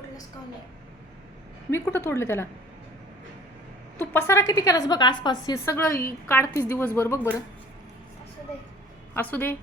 तोडलंस का नाही? मी कुठं तोडलं त्याला? तू पसारा किती केलास बघ आसपास? हे सगळं काढतीस दिवसभर बघ बरं. असू दे. असू दे.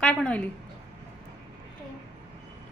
काय बनवायली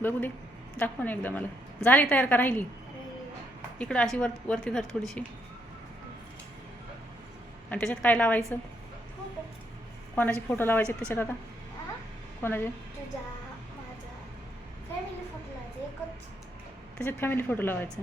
बघू दे. दाखव ना एकदा मला. झाली तयार का राहिली. इकडं अशी वर वरती धर थोडीशी. आणि त्याच्यात काय लावायचं? फोटो. कोणाचे फोटो लावायचे त्याच्यात आता? कोणाचे तुझा माझा फॅमिली फोटो लावायचा एकच त्याच्यात फॅमिली फोटो लावायचा.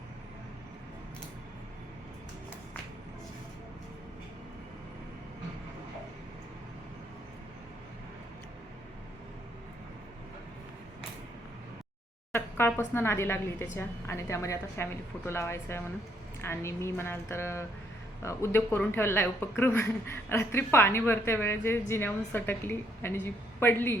सकाळपासून नादी लागली त्याच्या आणि त्यामध्ये आता फॅमिली फोटो लावायचा आहे म्हणून. आणि मी म्हणाल तर उद्योग करून ठेवलेला आहे उपक्रम. रात्री पाणी भरत्या वेळेस जे जिन्याहून सटकली आणि जी पडली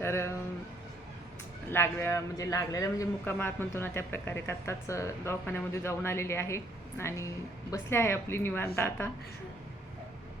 तर लागल्या म्हणजे लागलेल्या म्हणजे मुक्कामात म्हणतो ना त्या प्रकारे आत्ताच दवाखान्यामध्ये जाऊन आलेली आहे आणि बसली आहे आपली निवांत आता.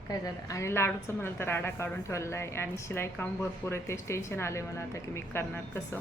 काय झालं? आणि लाडूचं म्हणाल तर आडा काढून ठेवलेला आहे आणि शिलाई काम भरपूर आहे. तेच टेन्शन आलं आहे मला आता की मी करणार कसं?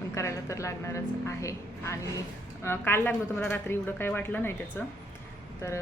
पण करायला तर लागणारच आहे. आणि काल लागलं होतं मला रात्री एवढं काही वाटलं नाही त्याचं. तर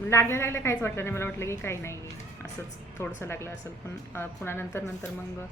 लागल्या लागल्या काहीच वाटलं नाही. मला वाटलं की काही नाही. असंच थोडंसं लागलं असेल. पण पुन्हा नंतर नंतर मग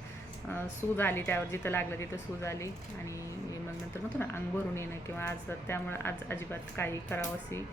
सूज आली त्यावर जिथं लागलं तिथं सूज आली. आणि मग नंतर म्हणतो ना अंग भरून येणं किंवा आज त्यामुळं आज अजिबात काही करावं अशी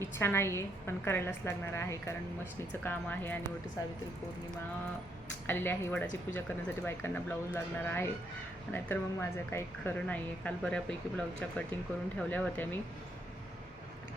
इच्छा नाही आहे पण करायलाच लागणार आहे. कारण मशनीचं काम आहे आणि वटी सावित्री पौर्णिमा आलेली आहे. वडाची पूजा करण्यासाठी बायकांना ब्लाऊज लागणार आहे. नाहीतर मग माझं काही खरं नाही आहे काल बऱ्यापैकी ब्लाऊजच्या कटिंग करून ठेवल्या होत्या मी.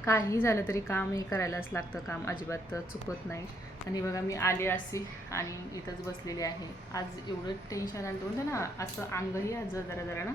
काही झालं तरी काम हे करायलाच लागतं. काम अजिबात चुकत नाही. आणि बघा मी आले असे आणि इथंच बसलेली आहे. आज एवढं टेन्शन आलं. म्हणतं ना असं अंगही आज जरा जरा ना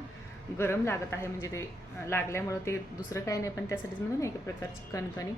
गरम लागत आहे. म्हणजे ते लागल्यामुळं ते दुसरं काही नाही. पण त्यासाठीच म्हणून एक एका प्रकारची कणकणी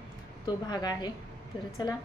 तो भाग आहे. तर चला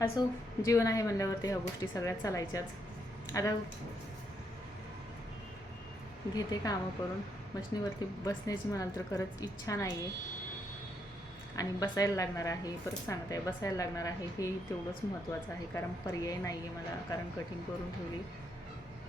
असो जीवन आहे म्हणल्यावरती ह्या गोष्टी सगळ्या चालायच्याच. आता घेते कामं करून. मशनीवरती बसण्याची म्हणाल तर खरंच इच्छा नाही आहे आणि बसायला लागणार आहे परत सांगत आहे बसायला लागणार आहे हे तेवढंच महत्त्वाचं आहे कारण पर्याय नाही आहे मला कारण कटिंग करून ठेवली.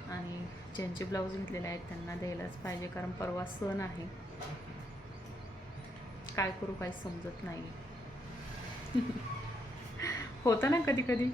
आणि ज्यांचे ब्लाऊज घेतलेले आहेत त्यांना द्यायलाच पाहिजे कारण परवा सण आहे. काय करू काही समजत नाही. होतं ना कधी कधी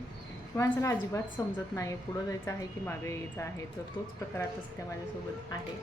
माणसाला अजिबात समजत नाही पुढं जायचं आहे की मागे यायचं आहे तर तोच प्रकार आता सध्या माझ्यासोबत आहे.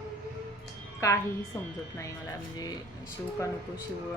काहीही समजत नाही मला म्हणजे शिव का नको शिव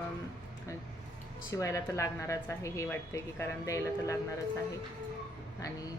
शिवायला तर लागणारच आहे हे वाटतं की कारण द्यायला तर लागणारच आहे. आणि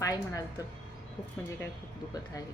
पाय म्हणाल तर खूप म्हणजे काय खूप दुखत आहे.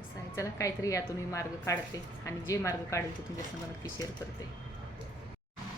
असं आहे. चला काहीतरी यातून मी मार्ग काढते आणि जे मार्ग काढेल ते तुमच्यासंग नक्की शेअर करते.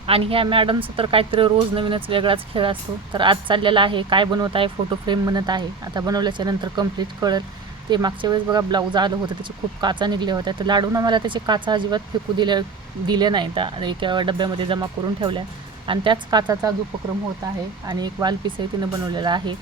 आणि ह्या मॅडमचं तर काहीतरी रोज नवीनच वेगळाच खेळ असतो. तर आज चाललेला आहे काय बनवत आहे फोटो फ्रेम म्हणत आहे. आता बनवल्याच्या नंतर कंप्लीट कळत ते मागच्या वेळेस बघा ब्लाऊज आलं होतं त्याचे खूप काचा निघल्या होत्या तर लाडूनं मला त्याचे काचा अजिबात फेकू दिल्या दिले नाही. त्या एका डब्यामध्ये जमा करून ठेवल्या. आणि त्याच काचाचा आज उपक्रम होत आहे आणि एक वालपिसही तिनं बनवलेला आहे.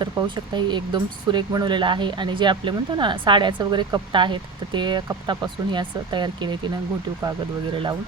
तर पाहू शकता ही एकदम सुरेख बनवलेला आहे. आणि जे आपले म्हणतो ना साड्याचं वगैरे कपटा आहेत तर ते कपटापासून हे असं तयार केले तिनं घोटीव कागद वगैरे लावून.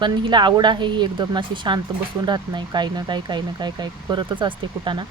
पण हिला आवड आहे ही एकदम अशी शांत बसून राहत नाही. काही ना काही काही ना काही काही करतच असते कुटाना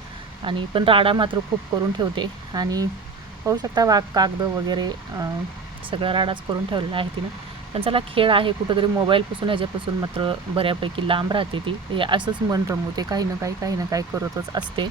आणि पण राडा मात्र खूप करून ठेवते. आणि होऊ शकता वाघ कागद वगैरे सगळा राडाच करून ठेवलेला आहे तिनं. पण चला खेळ आहे कुठंतरी मोबाईलपासून ह्याच्यापासून मात्र बऱ्यापैकी लांब राहते ती. असंच मन रमवते काही ना काही काही ना काही करतच असते.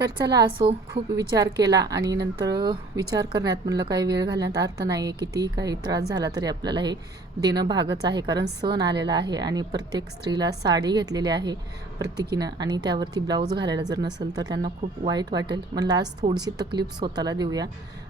तर चला असो खूप विचार केला आणि नंतर विचार करण्यात म्हणलं काही वेळ घालण्यात अर्थ नाही आहे किती काही त्रास झाला तरी आपल्याला हे देणं भागच आहे कारण सण आलेला आहे आणि प्रत्येक स्त्रीला साडी घेतलेली आहे प्रत्येकीनं आणि त्यावरती ब्लाऊज घालायला जर नसेल तर त्यांना खूप वाईट वाटेल. म्हणलं आज थोडीशी तकलीफ स्वतःला देऊया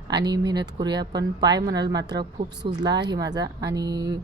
आणि मेहनत करूया पण पाय म्हणाल मात्र खूप सुजला आहे माझा आणि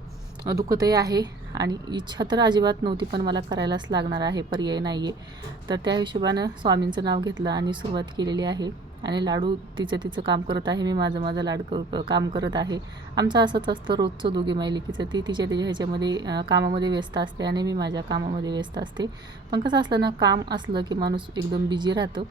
दुखतही आहे. आणि इच्छा तर अजिबात नव्हती पण मला करायलाच लागणार आहे पर्याय नाही आहे तर त्या हिशोबानं स्वामींचं नाव घेतलं आणि सुरुवात केलेली आहे. आणि लाडू तिचं तिचं काम करत आहे मी माझं माझं लाड कर काम करत आहे. आमचं असंच असतं रोजचं दोघी मायलिकीचं ती तिच्या तिच्या ह्याच्यामध्ये कामामध्ये व्यस्त असते आणि मी माझ्या कामामध्ये व्यस्त असते. पण कसं असलं ना काम असलं की माणूस एकदम बिझी राहतं.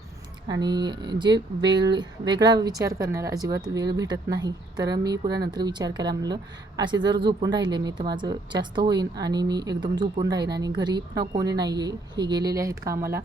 आणि जे वेळ वेगळा विचार करण्याला अजिबात वेळ भेटत नाही. तर मी पुन्हा नंतर विचार केला म्हणलं असे जर झोपून राहिले मी तर माझं जास्त होईन आणि मी एकदम झोपून राहीन आणि घरी पुन्हा कोणी नाही आहे हे गेलेले आहेत कामाला.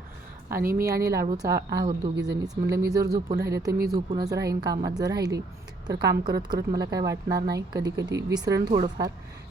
आणि मी आणि लाडूच आहोत दोघीजणीच म्हणलं मी जर झोपून राहिले तर मी झोपूनच राहीन कामात जर राहिले तर काम करत करत मला काय वाटणार नाही. कधी कधी विसरण थोडंफार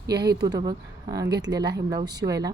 या हेतूनं मग घेतलेला आहे ब्लाऊज शिवायला.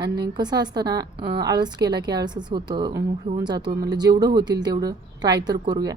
आणि कसं असताना आळस केला की आळसच होतं होऊन जातो. म्हणलं जेवढं होतील तेवढं ट्राय तर करूया.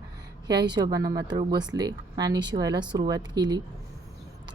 ह्या हिशोबानं मात्र बसले आणि शिवायला सुरुवात केली.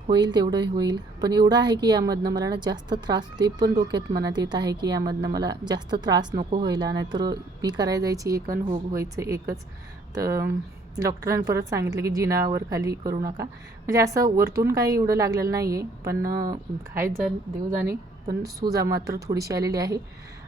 होईल तेवढं होईल. पण एवढं आहे की यामधनं मला ना जास्त त्रास ते पण डोक्यात मनात येत आहे की यामधनं मला जास्त त्रास नको व्हायला. नाहीतर मी करायला जायची एक आणि हो व्हायचं एकच. तर डॉक्टरांनी परत सांगितलं की जिनावर खाली करू नका. म्हणजे असं वरतून काही एवढं लागलेलं नाही आहे पण काय जा देव जाणे पण सूजा मात्र थोडीशी आलेली आहे.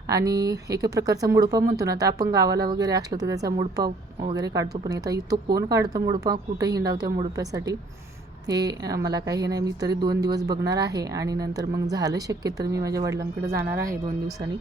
आणि एका प्रकारचा मुडपा म्हणतो ना तर आपण गावाला वगैरे असलो तर त्याचा मुडपा वगैरे काढतो. पण आता तो कोण काढतं मुडपा कुठं हिंडाव त्या मुडप्यासाठी? हे मला काही हे नाही. मी तरी दोन दिवस बघणार आहे आणि नंतर मग झालं शक्य तर मी माझ्या वडिलांकडे जाणार आहे दोन दिवसांनी.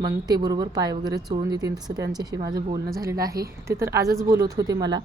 मग ते बरोबर पाय वगैरे चोळून देतील. तसं त्यांच्याशी माझं बोलणं झालेलं आहे. ते तर आजच बोलत होते मला.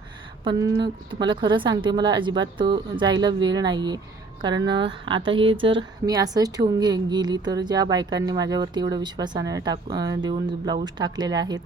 पण तुम्हाला खरं सांगते मला अजिबात जायला वेळ नाही आहे कारण आता हे जर मी असंच ठेवून घे गेली तर ज्या बायकांनी माझ्यावरती एवढं विश्वासाने टाक देऊन ब्लाऊज टाकलेले आहेत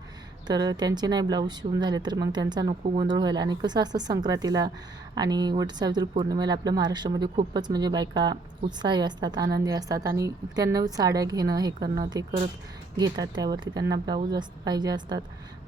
तर त्यांचे नाही ब्लाऊज शिवून झाले तर मग त्यांचा नको गोंधळ व्हायला. आणि कसं असतं संक्रांतीला आणि वटसावित्री पौर्णिमेला आपल्या महाराष्ट्रामध्ये खूपच म्हणजे बायका उत्साही असतात आनंदी असतात आणि त्यांना साड्या घेणं हे करणं ते करत घेतात त्यावरती. त्यांना ब्लाऊज अस पाहिजे असतात.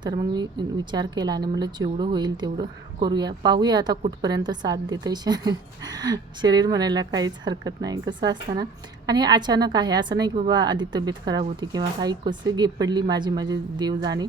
तर मग मी विचार केला आणि म्हटलं जेवढं होईल तेवढं करूया. पाहूया आता कुठपर्यंत साथ देतं श शरीर म्हणायला काहीच हरकत नाही. कसं असतं ना? आणि अचानक आहे. असं नाही की बाबा आधी तब्येत खराब होती किंवा काही कसे घे पडली माझी माझे देव जाणे.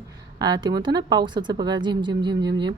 ते म्हणतो ना पावसाचं बघा झिम झिम झिम झिम झिम.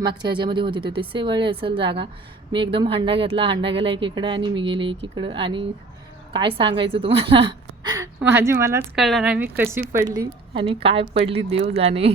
मागच्या ह्याच्यामध्ये होते तर ते सेवळी असेल जागा. मी एकदम हांडा घेतला हांडा गेला एकीकडे आणि मी गेले एकीकडं. आणि काय सांगायचं तुम्हाला? माझी मलाच कळणार नाही मी कशी पडली आणि काय पडली देव जाणे.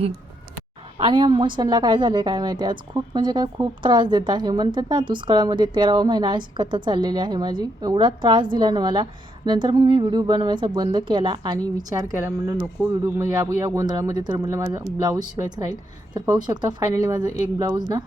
आणि या मशनला काय झालं आहे काय माहिती? आज खूप म्हणजे काय खूप त्रास देत आहे. म्हणतात ना दुष्काळामध्ये तेरावा महिना अशी कथा चाललेली आहे माझी. एवढा त्रास दिला ना मला. नंतर मग मी व्हिडिओ बनवायचा बंद केला आणि विचार केला म्हणलं नको व्हिडिओ म्हणजे या या गोंधळामध्ये तर म्हणलं माझा ब्लाऊज शिवायचं राहील. तर पाहू शकता फायनली माझं एक ब्लाऊज ना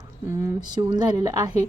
शिवून झालेलं आहे.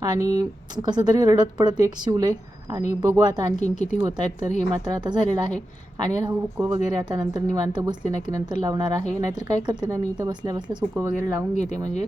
आणि कसं तरी रडत पडत एक शिवले आणि बघू आता आणखीन किती होत आहेत तर हे मात्र आता झालेलं आहे. आणि याला हुकं वगैरे आता नंतर निवांत बसले ना की नंतर लावणार आहे. नाहीतर काय करते ना मी इथं बसल्या बसल्याच हुकं वगैरे लावून घेते. म्हणजे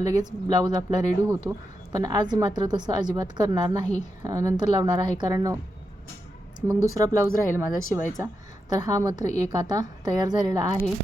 लगेच ब्लाऊज आपला रेडी होतो. पण आज मात्र तसं अजिबात करणार नाही. नंतर लावणार आहे. कारण मग दुसरा ब्लाऊज राहील माझा शिवायचा तर हा मात्र एक आता तयार झालेला आहे.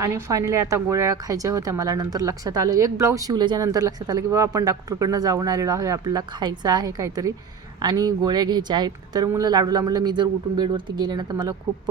आणि फायनली आता गोळ्या खायच्या होत्या मला. नंतर लक्षात आलं एक ब्लाऊज शिवल्याच्या नंतर लक्षात आलं की बाबा आपण डॉक्टरकडनं जाऊन आलेलो आहे आपल्याला खायचं आहे काहीतरी. आणि गोळ्या घ्यायच्या आहेत. तर मुलं लाडूला म्हणलं मी जर उठून बेडवरती गेले ना तर मला खूप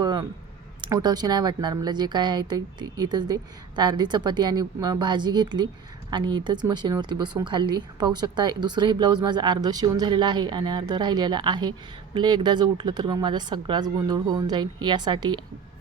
उठावशी नाही वाटणार. मला जे काय आहे ते इथंच दे. तर अर्धी चपाती आणि भाजी घेतली आणि इथंच मशीनवरती बसून खाल्ली. पाहू शकता दुसरंही ब्लाऊज माझं अर्धं शिवून झालेलं आहे आणि अर्धं राहिलेलं आहे. म्हणजे एकदा जर उठलं तर मग माझा सगळाच गोंधळ होऊन जाईल यासाठी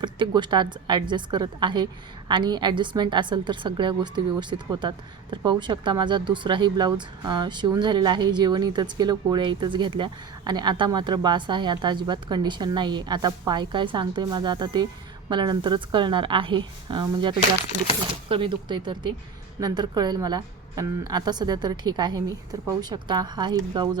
प्रत्येक गोष्ट आज ॲडजस्ट करत आहे आणि ॲडजस्टमेंट असेल तर सगळ्या गोष्टी व्यवस्थित होतात. तर पाहू शकता माझा दुसराही ब्लाऊज शिवून झालेला आहे. जेवण इथंच केलं पोळ्या इथंच घेतल्या आणि आता मात्र बास आहे. आता अजिबात कंडिशन नाही आहे आता पाय काय सांगतोय माझं? आता ते मला नंतरच कळणार आहे. म्हणजे आता जास्त दुखतं कमी दुखतं आहे तर ते. नंतर कळेल मला. पण आता सध्या तर ठीक आहे मी. तर पाहू शकता हाही ब्लाऊज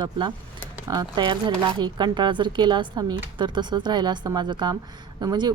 आपला तयार झालेला आहे. कंटाळा जर केला असता मी तर तसंच राहिलं असतं माझं काम. म्हणजे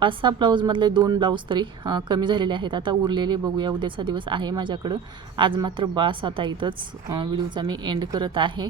पाच सहा ब्लाऊजमधले दोन ब्लाऊज तरी कमी झालेले आहेत. आता उरलेले बघूया उद्याचा दिवस आहे माझ्याकडं. आज मात्र बास आता इथंच व्हिडिओचा मी एंड करत आहे.